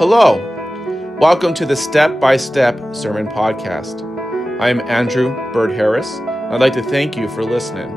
Hello, welcome to the Step by Step Sermon Podcast. I am Andrew Bird Harris. And I'd like to thank you for listening.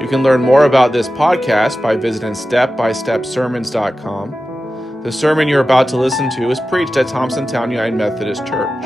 You can learn more about this podcast by visiting stepbystepsermons.com. The sermon you're about to listen to is preached at Thompsontown United Methodist Church.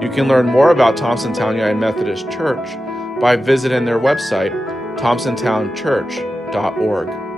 You can learn more about Thompsontown United Methodist Church by visiting their website, thompsontownchurch.org.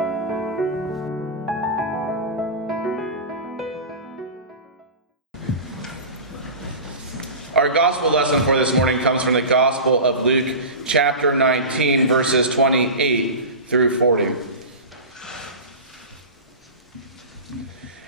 gospel lesson for this morning comes from the Gospel of Luke, chapter 19, verses 28 through 40.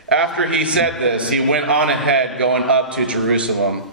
After he said this, he went on ahead, going up to Jerusalem.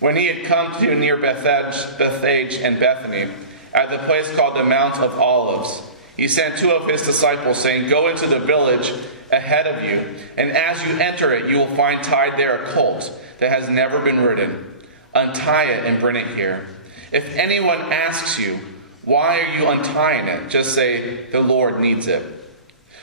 When he had come to near Bethphage, Bethphage and Bethany, at the place called the Mount of Olives, he sent two of his disciples, saying, Go into the village ahead of you, and as you enter it, you will find tied there a colt that has never been ridden Untie it and bring it here. If anyone asks you, Why are you untying it? just say, The Lord needs it.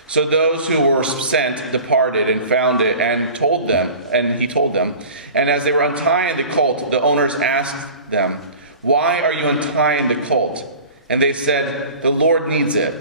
So those who were sent departed and found it and told them, and he told them. And as they were untying the colt, the owners asked them, Why are you untying the colt? And they said, The Lord needs it.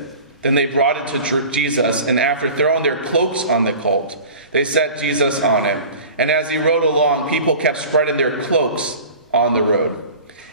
Then they brought it to Jesus, and after throwing their cloaks on the colt, they set Jesus on it. And as he rode along, people kept spreading their cloaks on the road.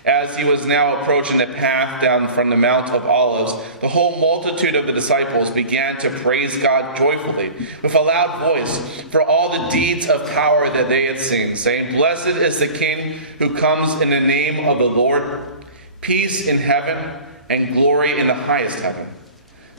As he was now approaching the path down from the Mount of Olives, the whole multitude of the disciples began to praise God joyfully with a loud voice for all the deeds of power that they had seen, saying, Blessed is the King who comes in the name of the Lord, peace in heaven and glory in the highest heaven.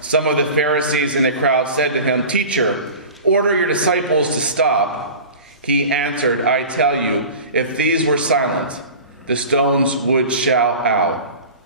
Some of the Pharisees in the crowd said to him, Teacher, order your disciples to stop. He answered, I tell you, if these were silent, the stones would shout out.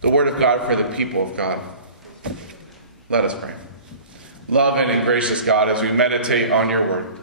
The word of God for the people of God. Let us pray. Loving and gracious God, as we meditate on your word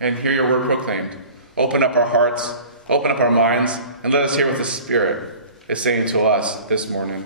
and hear your word proclaimed, open up our hearts, open up our minds, and let us hear what the Spirit is saying to us this morning.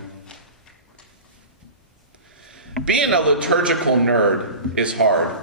Being a liturgical nerd is hard.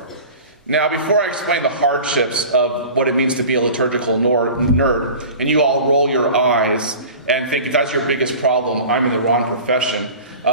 Now, before I explain the hardships of what it means to be a liturgical nerd, and you all roll your eyes and think if that's your biggest problem, I'm in the wrong profession, uh,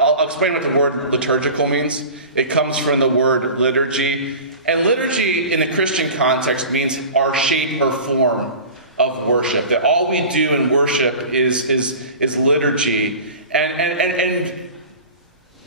I'll, I'll explain what the word liturgical means. It comes from the word liturgy, and liturgy in the Christian context means our shape or form of worship. That all we do in worship is, is, is liturgy. And, and, and, and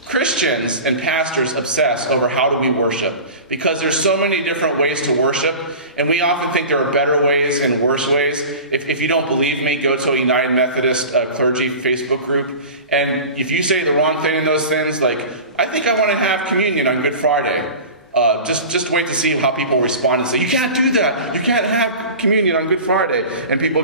Christians and pastors obsess over how do we worship because there's so many different ways to worship, and we often think there are better ways and worse ways. If, if you don't believe me, go to a United Methodist uh, clergy Facebook group, and if you say the wrong thing in those things, like, I think I want to have communion on Good Friday, uh, just, just wait to see how people respond and say, You can't do that. You can't have communion on Good Friday. And people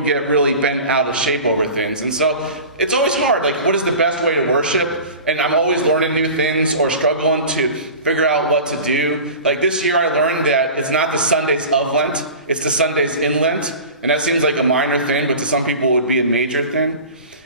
get really bent out of shape over things. And so it's always hard. Like, what is the best way to worship? And I'm always learning new things or struggling to figure out what to do. Like this year, I learned that it's not the Sundays of Lent, it's the Sundays in Lent. And that seems like a minor thing, but to some people, it would be a major thing.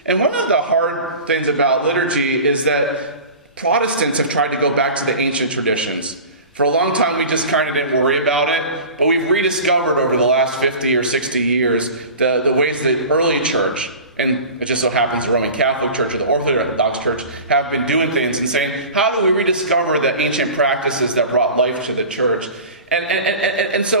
And one of the hard things about liturgy is that Protestants have tried to go back to the ancient traditions. For a long time, we just kind of didn't worry about it, but we've rediscovered over the last 50 or 60 years the, the ways that early church, and it just so happens the Roman Catholic Church or the Orthodox Church, have been doing things and saying, how do we rediscover the ancient practices that brought life to the church? And, and, and, and, so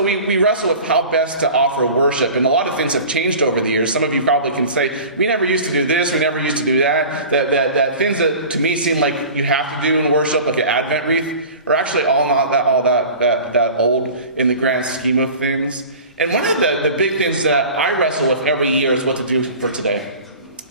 we, we wrestle with how best to offer worship. And a lot of things have changed over the years. Some of you probably can say, we never used to do this, we never used to do that. That, that, that things that to me seem like you have to do in worship, like an Advent wreath, are actually all not that, all that, that, that old in the grand scheme of things. And one of the, the big things that I wrestle with every year is what to do for today.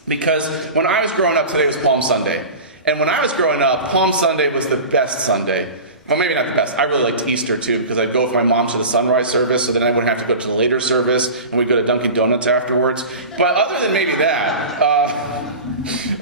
Because when I was growing up, today was Palm Sunday. And when I was growing up, Palm Sunday was the best Sunday. Well, maybe not the best. I really liked Easter too because I'd go with my mom to the sunrise service, so then I wouldn't have to go to the later service, and we'd go to Dunkin' Donuts afterwards. But other than maybe that, uh,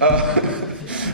uh,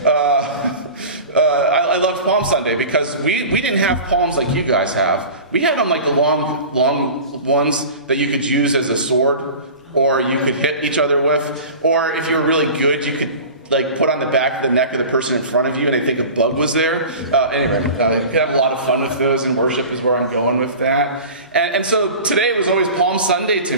uh, uh, I, I loved Palm Sunday because we, we didn't have palms like you guys have. We had them like the long, long ones that you could use as a sword, or you could hit each other with, or if you were really good, you could like put on the back of the neck of the person in front of you and they think a bug was there. Uh, anyway, uh, you have a lot of fun with those, and worship is where I'm going with that. And, and so today was always Palm Sunday to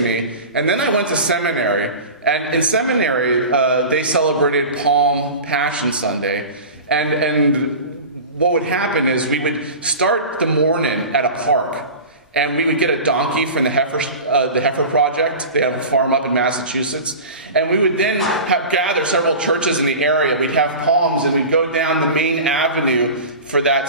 me. And then I went to seminary. And in seminary, uh, they celebrated Palm Passion Sunday. And, and what would happen is we would start the morning at a park and we would get a donkey from the heifer, uh, the heifer project. They have a farm up in Massachusetts, and we would then have, gather several churches in the area. We'd have palms, and we'd go down the main avenue for that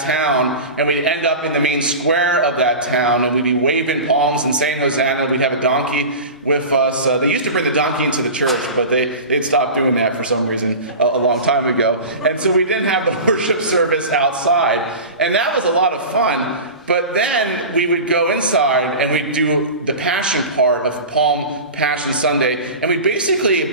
town, and we'd end up in the main square of that town, and we'd be waving palms and saying Hosanna. We'd have a donkey with us. Uh, they used to bring the donkey into the church, but they, they'd stopped doing that for some reason a, a long time ago. And so we didn't have the worship service outside, and that was a lot of fun. But then we would go inside and we'd do the Passion part of Palm Passion Sunday, and we'd basically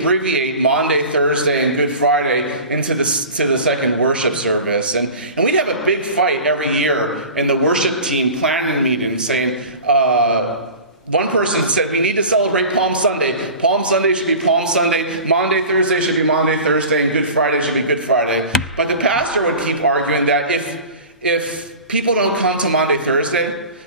abbreviate Maundy, Thursday, and Good Friday into the, to the second worship service. And, and we'd have a big fight every year in the worship team planning meeting saying, uh, one person said, We need to celebrate Palm Sunday. Palm Sunday should be Palm Sunday. Maundy, Thursday should be Maundy, Thursday. And Good Friday should be Good Friday. But the pastor would keep arguing that if, if people don't come to Maundy, Thursday,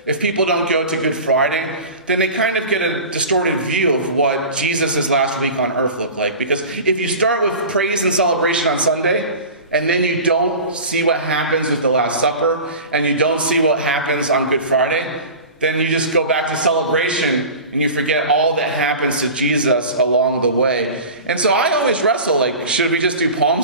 if people don't go to Good Friday, then they kind of get a distorted view of what Jesus' last week on earth looked like. Because if you start with praise and celebration on Sunday, and then you don't see what happens with the Last Supper, and you don't see what happens on Good Friday, then you just go back to celebration and you forget all that happens to Jesus along the way. And so I always wrestle like, should we just do Palm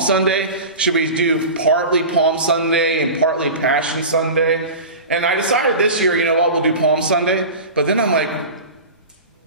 Sunday? Should we do partly Palm Sunday and partly Passion Sunday? And I decided this year, you know what, we'll do Palm Sunday. But then I'm like,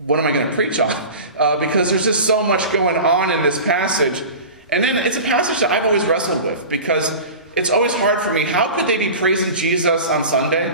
what am I going to preach on? Uh, because there's just so much going on in this passage. And then it's a passage that I've always wrestled with because it's always hard for me. How could they be praising Jesus on Sunday?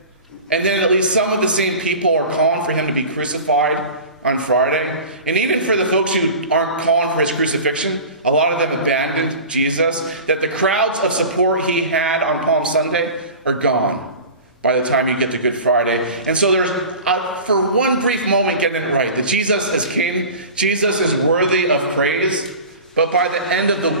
And then at least some of the same people are calling for him to be crucified on Friday. And even for the folks who aren't calling for his crucifixion, a lot of them abandoned Jesus. That the crowds of support he had on Palm Sunday are gone by the time you get to Good Friday. And so there's, uh, for one brief moment, getting it right that Jesus has came, Jesus is worthy of praise, but by the end of the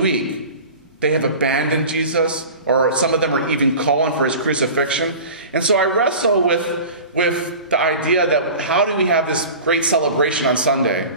week, they have abandoned Jesus, or some of them are even calling for his crucifixion. And so I wrestle with, with the idea that how do we have this great celebration on Sunday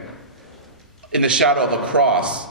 in the shadow of a cross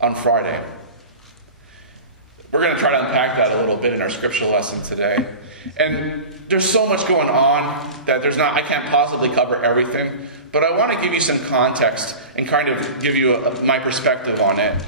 on Friday? We're going to try to unpack that a little bit in our scripture lesson today. And there's so much going on that there's not I can't possibly cover everything, but I want to give you some context and kind of give you a, my perspective on it.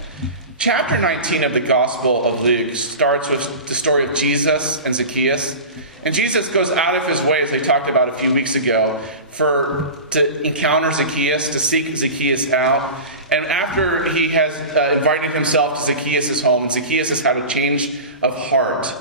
Chapter 19 of the Gospel of Luke starts with the story of Jesus and Zacchaeus. And Jesus goes out of his way, as I talked about a few weeks ago, for to encounter Zacchaeus, to seek Zacchaeus out. And after he has uh, invited himself to Zacchaeus' home, Zacchaeus has had a change of heart.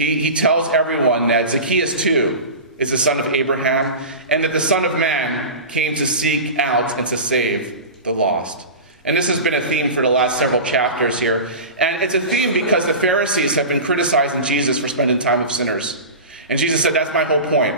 He, he tells everyone that Zacchaeus too is the son of Abraham, and that the Son of Man came to seek out and to save the lost. And this has been a theme for the last several chapters here. And it's a theme because the Pharisees have been criticizing Jesus for spending time with sinners. And Jesus said, That's my whole point.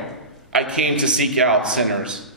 I came to seek out sinners.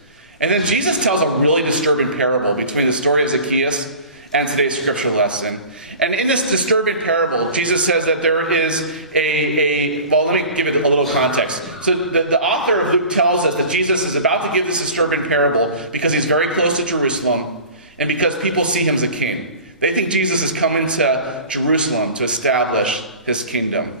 And then Jesus tells a really disturbing parable between the story of Zacchaeus and today's scripture lesson. And in this disturbing parable, Jesus says that there is a, a well, let me give it a little context. So the, the author of Luke tells us that Jesus is about to give this disturbing parable because he's very close to Jerusalem and because people see him as a king. They think Jesus is coming to Jerusalem to establish his kingdom.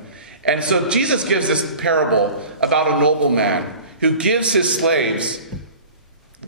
And so Jesus gives this parable about a nobleman who gives his slaves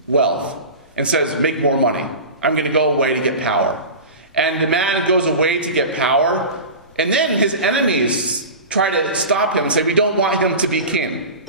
wealth and says, Make more money. I'm going to go away to get power. And the man goes away to get power, and then his enemies try to stop him and say, We don't want him to be king.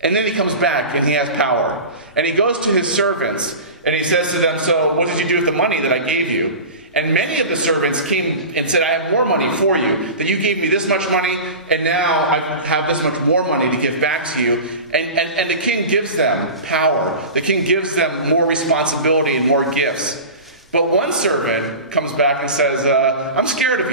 And then he comes back and he has power. And he goes to his servants and he says to them, So, what did you do with the money that I gave you? And many of the servants came and said, I have more money for you. That you gave me this much money, and now I have this much more money to give back to you. And, and, and the king gives them power. The king gives them more responsibility and more gifts. But one servant comes back and says, uh, I'm scared of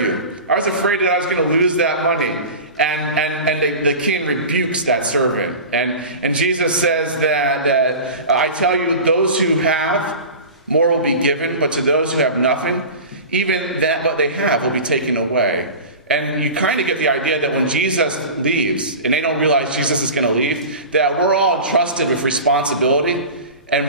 you. I was afraid that I was going to lose that money. And, and, and the, the, king rebukes that servant. And, and Jesus says that, that I tell you, those who have, more will be given, but to those who have nothing, even that what they have will be taken away. And you kind of get the idea that when Jesus leaves, and they don't realize Jesus is going to leave, that we're all entrusted with responsibility, and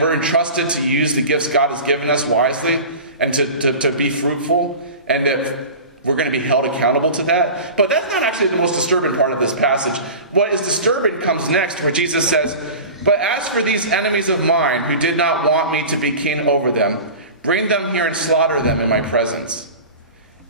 we're entrusted to use the gifts God has given us wisely and to, to, to be fruitful, and that we're going to be held accountable to that. But that's not actually the most disturbing part of this passage. What is disturbing comes next, where Jesus says, But as for these enemies of mine who did not want me to be king over them, bring them here and slaughter them in my presence.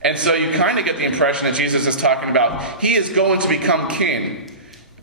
And so you kind of get the impression that Jesus is talking about he is going to become king,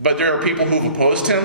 but there are people who've opposed him,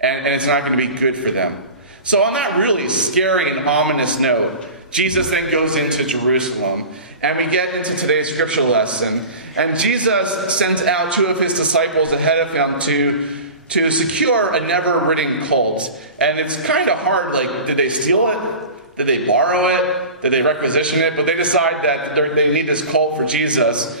and, and it's not going to be good for them. So, on that really scary and ominous note, Jesus then goes into Jerusalem and we get into today's scripture lesson. And Jesus sends out two of his disciples ahead of him to, to secure a never ridden colt. And it's kind of hard like, did they steal it? Did they borrow it? Did they requisition it? But they decide that they need this cult for Jesus.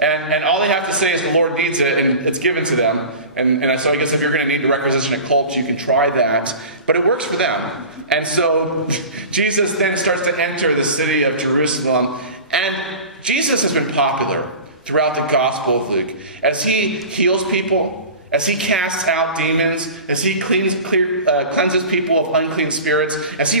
And, and all they have to say is the Lord needs it, and it's given to them. And, and so I guess if you're going to need to requisition a cult, you can try that. But it works for them. And so Jesus then starts to enter the city of Jerusalem. And Jesus has been popular throughout the Gospel of Luke as he heals people, as he casts out demons, as he cleans, clear, uh, cleanses people of unclean spirits, as he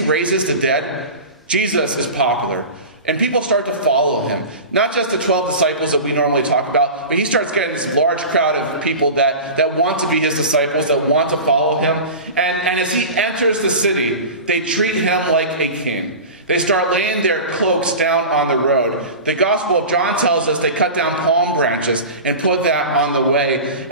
raises the dead. Jesus is popular. And people start to follow him. Not just the 12 disciples that we normally talk about, but he starts getting this large crowd of people that, that want to be his disciples, that want to follow him. And, and as he enters the city, they treat him like a king. They start laying their cloaks down on the road. The Gospel of John tells us they cut down palm branches and put that on the way.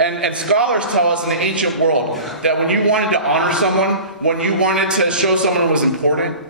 And, and scholars tell us in the ancient world that when you wanted to honor someone, when you wanted to show someone was important,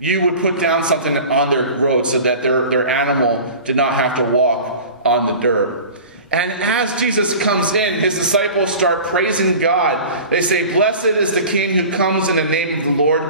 you would put down something on their road so that their, their animal did not have to walk on the dirt. And as Jesus comes in, his disciples start praising God. They say, Blessed is the King who comes in the name of the Lord,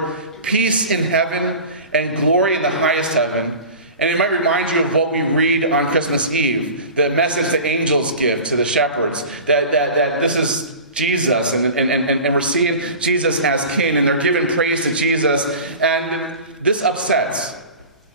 peace in heaven and glory in the highest heaven. And it might remind you of what we read on Christmas Eve, the message the angels give to the shepherds, that, that, that this is Jesus, and, and, and, and we're seeing Jesus as king, and they're giving praise to Jesus. And this upsets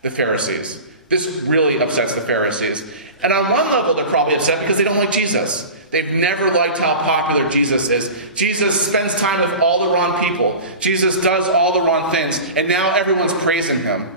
the Pharisees. This really upsets the Pharisees. And on one level, they're probably upset because they don't like Jesus. They've never liked how popular Jesus is. Jesus spends time with all the wrong people. Jesus does all the wrong things. And now everyone's praising him.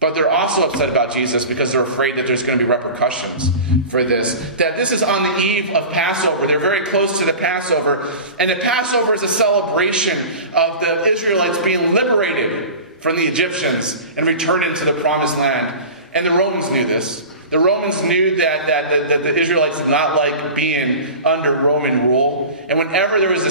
But they're also upset about Jesus because they're afraid that there's going to be repercussions for this. That this is on the eve of Passover. They're very close to the Passover. And the Passover is a celebration of the Israelites being liberated from the Egyptians and returned into the promised land. And the Romans knew this. The Romans knew that, that, that, that, the Israelites did not like being under Roman rule. And whenever there was a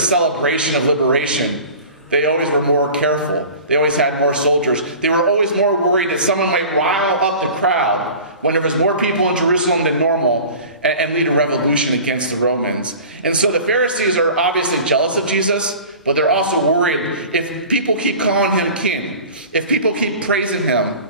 celebration of liberation, they always were more careful. They always had more soldiers. They were always more worried that someone might rile up the crowd when there was more people in Jerusalem than normal and, and lead a revolution against the Romans. And so the Pharisees are obviously jealous of Jesus, but they're also worried if people keep calling him king, if people keep praising him,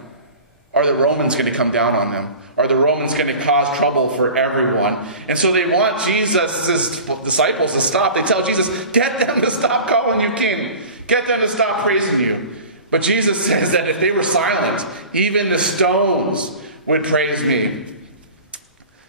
are the Romans going to come down on them? Are the Romans going to cause trouble for everyone? And so they want Jesus' disciples to stop. They tell Jesus, get them to stop calling you king. Get them to stop praising you. But Jesus says that if they were silent, even the stones would praise me.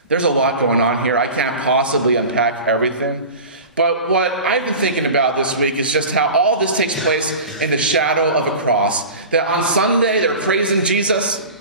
There's a lot going on here. I can't possibly unpack everything. But what I've been thinking about this week is just how all this takes place in the shadow of a cross. That on Sunday they're praising Jesus,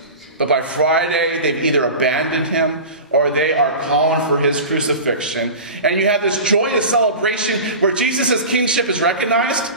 but by Friday, they've either abandoned him or they are calling for his crucifixion. And you have this joyous celebration where Jesus' kingship is recognized.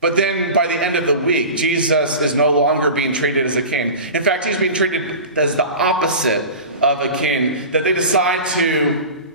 But then by the end of the week, Jesus is no longer being treated as a king. In fact, he's being treated as the opposite of a king, that they decide to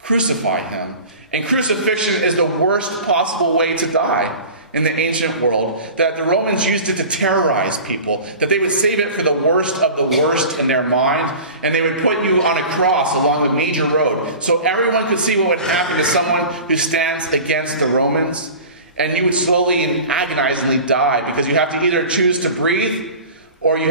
crucify him. And crucifixion is the worst possible way to die in the ancient world, that the Romans used it to terrorize people, that they would save it for the worst of the worst in their mind, and they would put you on a cross along a major road so everyone could see what would happen to someone who stands against the Romans. And you would slowly and agonizingly die because you have to either choose to breathe or you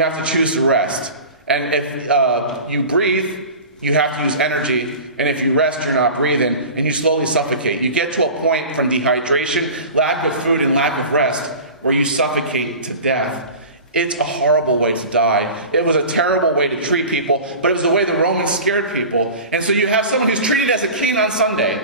have to choose to rest. And if uh, you breathe, you have to use energy, and if you rest, you're not breathing, and you slowly suffocate. You get to a point from dehydration, lack of food, and lack of rest where you suffocate to death. It's a horrible way to die. It was a terrible way to treat people, but it was the way the Romans scared people. And so you have someone who's treated as a king on Sunday,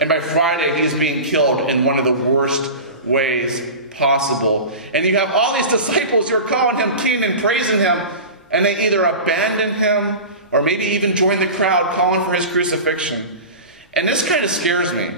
and by Friday he's being killed in one of the worst ways possible. And you have all these disciples who are calling him king and praising him, and they either abandon him or maybe even join the crowd calling for his crucifixion. And this kind of scares me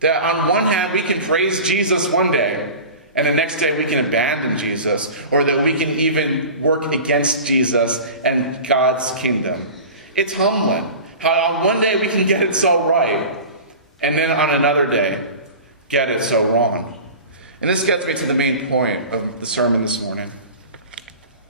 that on one hand we can praise Jesus one day, and the next day we can abandon Jesus, or that we can even work against Jesus and God's kingdom. It's humbling how on one day we can get it so right, and then on another day get it so wrong. And this gets me to the main point of the sermon this morning.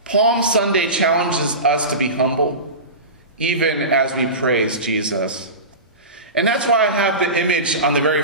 Palm Sunday challenges us to be humble, even as we praise Jesus. And that's why I have the image on the very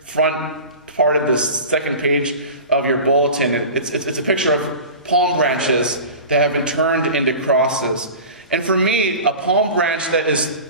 front part of the second page of your bulletin. It's, it's, it's, a picture of palm branches that have been turned into crosses. And for me, a palm branch that is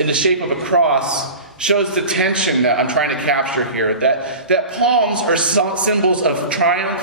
in the shape of a cross shows the tension that I'm trying to capture here. That, that palms are symbols of triumph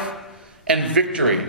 and victory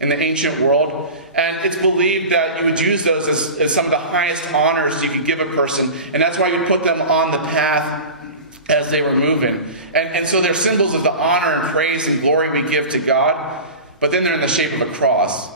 in the ancient world. And it's believed that you would use those as, as some of the highest honors you could give a person. And that's why you would put them on the path as they were moving. And, and so they're symbols of the honor and praise and glory we give to God, but then they're in the shape of a cross.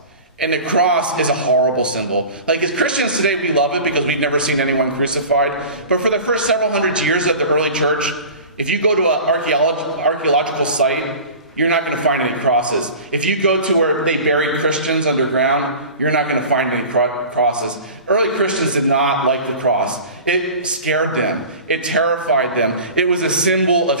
And the cross is a horrible symbol. Like as Christians today, we love it because we've never seen anyone crucified. But for the first several hundred years of the early church, if you go to an archaeological site you're not going to find any crosses. If you go to where they buried Christians underground, you're not going to find any cro- crosses. Early Christians did not like the cross. It scared them, it terrified them. It was a symbol of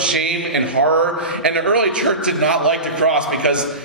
shame and horror. And the early church did not like the cross because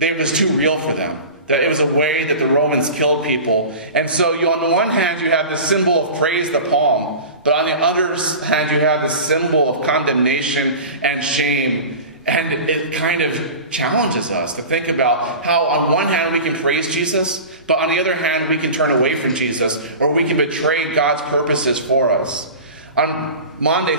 it was too real for them. That it was a way that the Romans killed people. And so, you, on the one hand, you have the symbol of praise, the palm, but on the other hand, you have the symbol of condemnation and shame and it kind of challenges us to think about how, on one hand, we can praise Jesus, but on the other hand, we can turn away from Jesus, or we can betray God's purposes for us. On Maundy,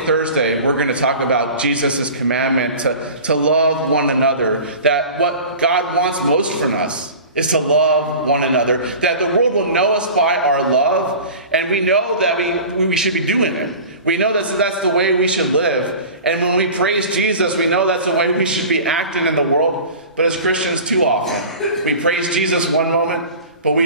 Thursday, we're going to talk about Jesus' commandment to, to love one another, that what God wants most from us is to love one another, that the world will know us by our love, and we know that we, we should be doing it. We know that that's the way we should live. And when we praise Jesus, we know that's the way we should be acting in the world. But as Christians, too often, we praise Jesus one moment, but we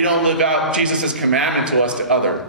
don't live out Jesus' commandment to us to other,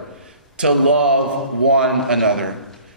to love one another.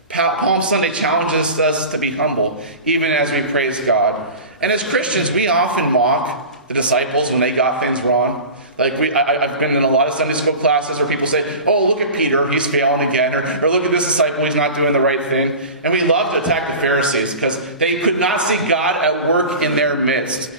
Palm Sunday challenges us to be humble, even as we praise God. And as Christians, we often mock the disciples when they got things wrong. Like we, I, have been in a lot of Sunday school classes where people say, "Oh, look at Peter, he's failing again," or, or "Look at this disciple, he's not doing the right thing." And we love to attack the Pharisees because they could not see God at work in their midst,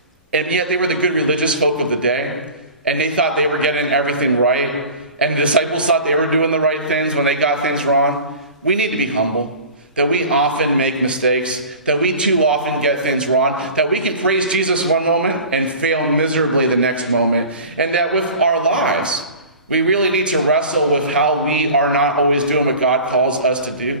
and yet they were the good religious folk of the day, and they thought they were getting everything right, and the disciples thought they were doing the right things when they got things wrong. We need to be humble that we often make mistakes, that we too often get things wrong, that we can praise Jesus one moment and fail miserably the next moment, and that with our lives, we really need to wrestle with how we are not always doing what God calls us to do.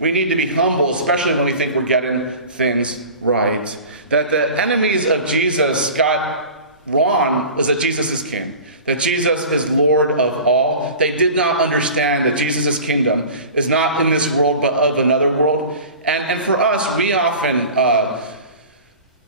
We need to be humble, especially when we think we're getting things right. That the enemies of Jesus got wrong was that Jesus is king that Jesus is Lord of all. They did not understand that Jesus' kingdom is not in this world but of another world. And, and for us, we often uh,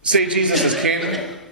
say Jesus is king,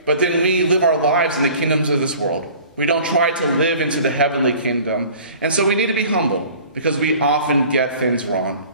but then we live our lives in the kingdoms of this world. We don't try to live into the heavenly kingdom. And so we need to be humble because we often get things wrong.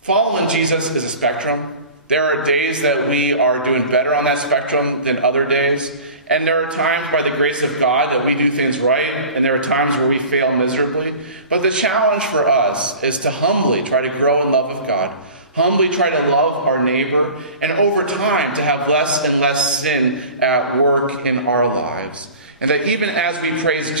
Following Jesus is a spectrum. There are days that we are doing better on that spectrum than other days. And there are times by the grace of God that we do things right, and there are times where we fail miserably. But the challenge for us is to humbly try to grow in love of God, humbly try to love our neighbor, and over time to have less and less sin at work in our lives. And that even as we praise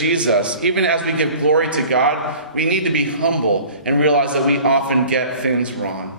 Jesus, even as we give glory to God, we need to be humble and realize that we often get things wrong.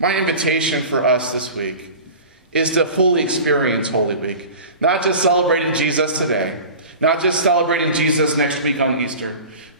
My invitation for us this week is to fully experience Holy Week. Not just celebrating Jesus today, not just celebrating Jesus next week on Easter,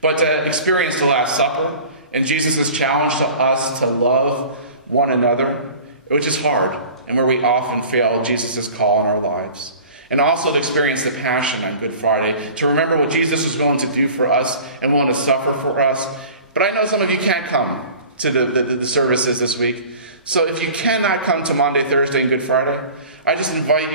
but to experience the Last Supper and Jesus' challenge to us to love one another, which is hard and where we often fail Jesus' call in our lives. and also to experience the passion on Good Friday, to remember what Jesus was willing to do for us and willing to suffer for us. But I know some of you can't come to the, the, the services this week. So if you cannot come to Maundy, Thursday, and Good Friday, I just invite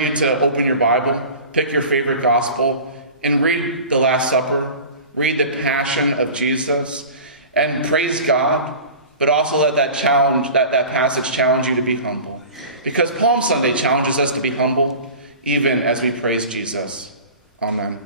you to open your Bible, pick your favorite gospel, and read the Last Supper, read the passion of Jesus, and praise God, but also let that challenge, that, that passage challenge you to be humble. Because Palm Sunday challenges us to be humble even as we praise Jesus. Amen.